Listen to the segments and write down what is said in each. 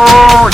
Oh,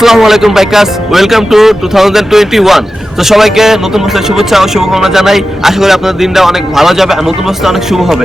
আসসালামু আলাইকুম bikers welcome to two thousand twenty one তো সবাইকে নতুন বছরের শুভেচ্ছা ও শুভকামনা জানাই। আশা করি আপনার দিনটা অনেক ভালো যাবে আর নতুন বছরটা অনেক শুভ হবে।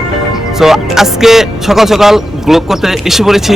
সো আজকে সকাল সকাল ব্লগ করতে এসে পড়েছি।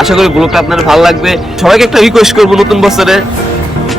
আশা করি ব্লগটা আপনার ভালো লাগবে। সবাইকে একটা রিকোয়েস্ট করব নতুন বছরে।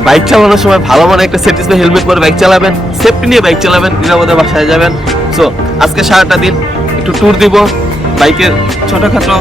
বাইক চালানোর সময় ভালো মানে একটা সেটিসফাই হেলমেট পরে বাইক চালাবেন। সেফটি নিয়ে বাইক চালাবেন, নিরাপদে বাসায় যাবেন। সো আজকে সারাটা দিন একটু ট্যুর দিব। বাইকের ছোটখাটো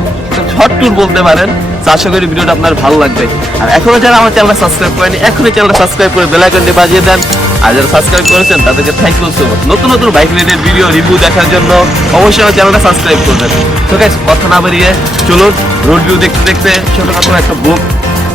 শর্ট ট্যুর বলতে পারেন। আশা করি ভিডিওটা আপনার ভালো লাগবে। আর এখনও যারা আমার চ্যানেলটা সাবস্ক্রাইব করেনি, এখনই চ্যানেলটা সাবস্ক্রাইব করে বেল আইকনটি বাজিয়ে দেন। আর যারা সাবস্ক্রাইব করেছেন, তাদেরকে থ্যাংক ইউ সো মাচ নতুন নতুন বাইক রিলেটেড ভিডিও রিভিউ দেখার জন্য অবশ্যই আমার চ্যানেলটা সাবস্ক্রাইব করবেন। তো গাইস কথা না বেরিয়ে চলুন রোড ভিউ দেখতে দেখতে ছোটখাটো একটা বুক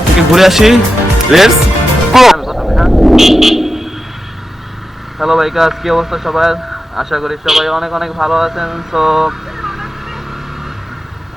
থেকে ঘুরে আসি। লেটস গো হ্যালো বাইকার কি অবস্থা সবার? আশা করি সবাই অনেক অনেক ভালো আছেন। তো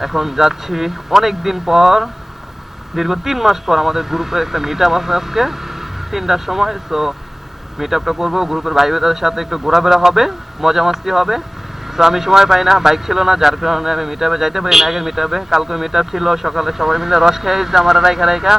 এখন যাচ্ছি অনেক দিন পর, দীর্ঘ তিন মাস পর আমাদের গ্রুপের একটা মিট আপ আছে আজকে, তিনটার সময় সো মিট আপটা করব গ্রুপের ভাই বোনদের সাথে একটু ঘোরাফেরা হবে, মজা মাস্তি হবে। তো আমি সময় পাই না বাইক ছিল না, যার কারণে আমি মিট আপে যাইতে পারি না, আগের মিট আপে কালকে মিট আপ ছিল, সকালে সবাই মিলে রস খেয়েছে আমার রাইখা রাইখা।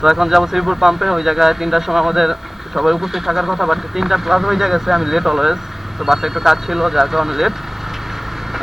তো এখন যাব শ্রীপুর পাম্পে ওই জায়গায় তিনটার সময় আমাদের সবাই উপস্থিত থাকার কথা বাট তিনটা প্লাস হয়ে গেছে, আমি লেট অলওয়েজ তো বাসে একটু কাজ ছিল, যার কারণে লেট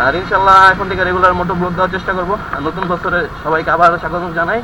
আর ইনশাল্লাহ এখন থেকে রেগুলার মোটো ব্লগ দেওয়ার চেষ্টা করব। আর নতুন বছরে সবাইকে আবার স্বাগত জানাই।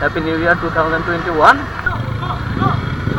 Happy new year two thousand twenty one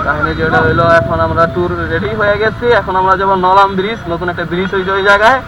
কাহিনী যেটা হইল, এখন আমরা ট্যুর রেডি হয়ে গেছি। এখন আমরা যাব নলাম ব্রিজ নতুন একটা ব্রিজ হয়েছে ওই জায়গায়।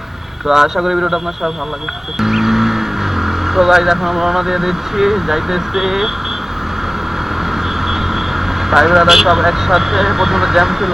তো আশা করি ভিডিওটা আপনার সব ভালো লাগে তো গাইজ এখন আমরা রওনা দিয়ে দিচ্ছি, যাইতেছি। ভাই ব্রাদার সব একসাথে, প্রথমে জ্যাম ছিল।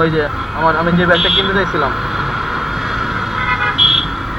ওই যে আমার, আমি যে ব্যাগটা কিনতে চাইছিলাম।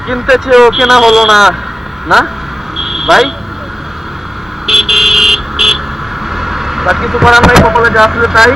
কিনতেছে ও কেনা হলো না। না? ভাই? বাকি কিছু করার নাই, কপালে যা আসলে তাই।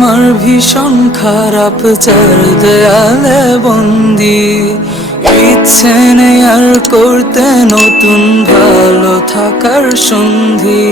আমার ভীষণ খারাপ চার দেয়ালে বন্দি। ইচ্ছে নেই আর করতে নতুন ভালো থাকার সন্ধি।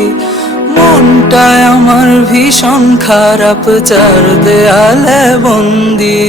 মনটাই আমার ভীষণ খারাপ চার দেয়ালে বন্দি।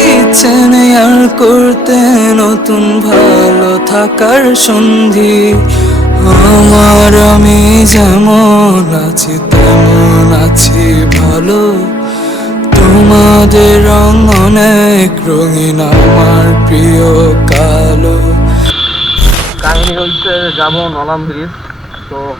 ইচ্ছে নেই আর করতে নতুন ভালো থাকার সন্ধি। আমার আমি যেমন আছি, তেমন আছি ভালো। তোমাদের রং অনেক রঙিন আমার প্রিয় কালো। কাহিনী হচ্ছে যাব নলাম তো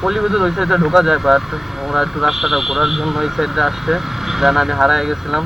পল্লীবিদ্যুৎ ওই সাইডে ঢোকা যায় বাট ওরা একটু রাস্তাটা ঘোরার জন্য ওই সাইডে আসছে। যেন আমি হারাই গেছিলাম।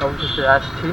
অবশেষে আসছি।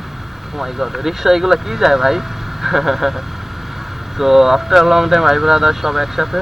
মাই গড রিক্সা এগুলো কি যায় ভাই? তো আফটার লং টাইম ভাই ব্রাদার সব একসাথে,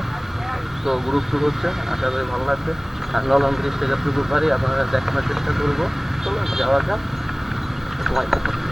তো গ্রুপ ট্যুর হচ্ছে, আশা করি ভালো লাগবে। আর নলম ব্রিজ থেকে যতটুকু পারি আপনারা দেখানোর চেষ্টা করব। চলো যাওয়া যাক।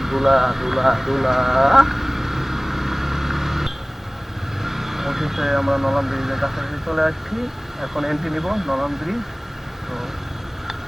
দুলা দুলা দুলা। অফিসে আমরা নলাম ব্রিজের কাছাকাছি চলে আসছি। এখন এন্ট্রি নিব নলাম ব্রিজ তো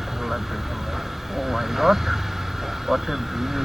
ভালো লাগবে। ও my God what a view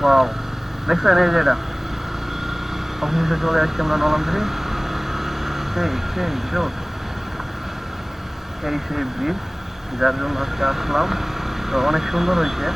wow দেখছেন এই যে এটা তো চলে আসছি আমরা নলামপুরে সেই সেই এই সেই ব্রিজ, যার জন্য আজকে আসলাম। তো অনেক সুন্দর হয়েছে।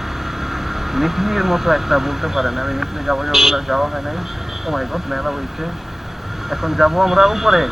নিকলির মতো একটা বলতে পারেন। আমি নিকলি যাব যাব যাওয়া হয় নাই। ও মাই মেলা হয়েছে। এখন যাব আমরা উপরে।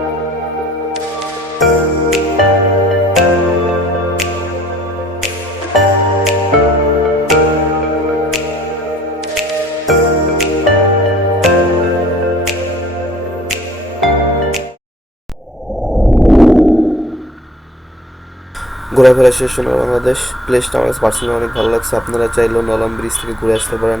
ঘোরাফেরা শেষ হলো বাংলাদেশ। প্লেসটা আমার কাছে পার্সোনালি অনেক ভালো লাগছে। আপনারা চাইলেও নলম ব্রিজ থেকে ঘুরে আসতে পারেন।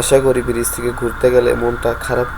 আশা করি ব্রিজ থেকে ঘুরতে গেলে মনটা খারাপ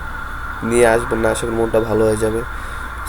নিয়ে আসবেন না। আশা করি মনটা ভালো হয়ে যাবে।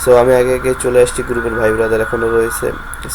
সো আমি আগে আগে চলে আসছি গ্রুপের ভাই ব্রাদার এখনও রয়েছে।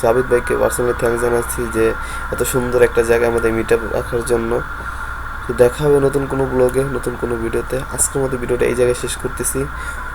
সাবিদ ভাইকে পার্সোনালি থ্যাংক জানাচ্ছি যে এত সুন্দর একটা জায়গা আমাদের মিট আপ রাখার জন্য। তো দেখা হবে নতুন কোনো ব্লগে নতুন কোনো ভিডিওতে আজকের মতো ভিডিওটা এই জায়গায় শেষ করতেছি।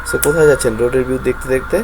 সো কোথায় যাচ্ছেন? রোডের ভিউ দেখতে দেখতে?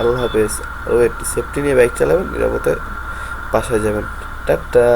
আল্লাহ হাফেজ ওয়েট সেফটি নিয়ে বাইক চালাবেন, নিরাপদে বাসায় যাবেন। টাটা।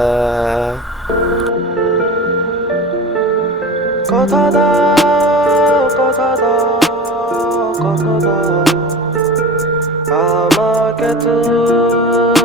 কথা দাও কথা দাও কথা দাও। আমাকে কথা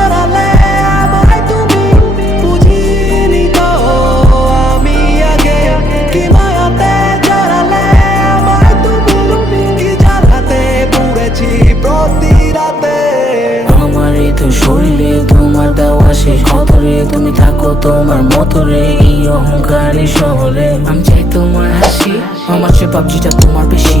মতরে এই অহংকারী শহরে। আমি চাই তোমার হাসি, আমার চেয়ে পাবজিটা তোমার বেশি।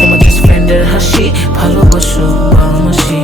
তোমার জাস্ট ফ্রেন্ডের হাসি, ভালোবাসো বাংলাদেশি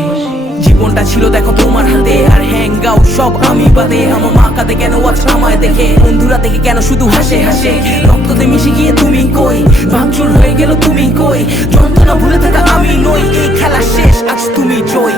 জীবনটা ছিল দেখো তোমার হাতে, আর হ্যাং আউট সব আমি বাদে। আমার মা কাঁদে কেন, আজ আমায় দেখে? বন্ধুরা দেখে কেন শুধু হাসে হাসে? রক্ততে মিশে গিয়ে তুমি কই? ভাঙচুর হয়ে গেল তুমি কই? যন্ত্রণা ভুলে থাকা আমি নই। এই খেলা শেষ, আজ তুমি জয়।